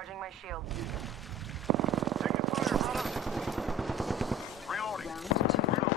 Recharging my shield. Taking fire, brother. Reloading. Round.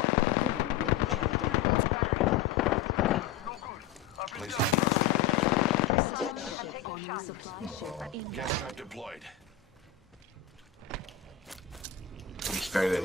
No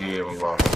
ahead, we're walking.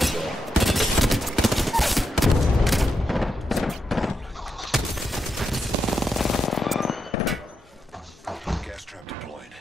Gas trap deployed.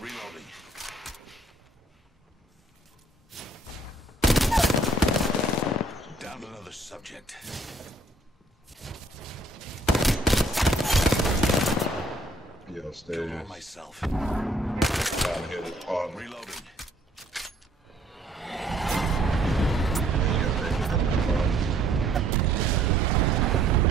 Reloading. Down Yeah, Killed stairs. one myself. Down here, the apartment. Reloading.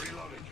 Reloading.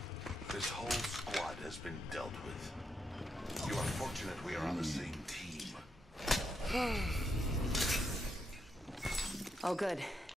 This whole squad has been dealt with. You are fortunate we are on the same team. Oh, good.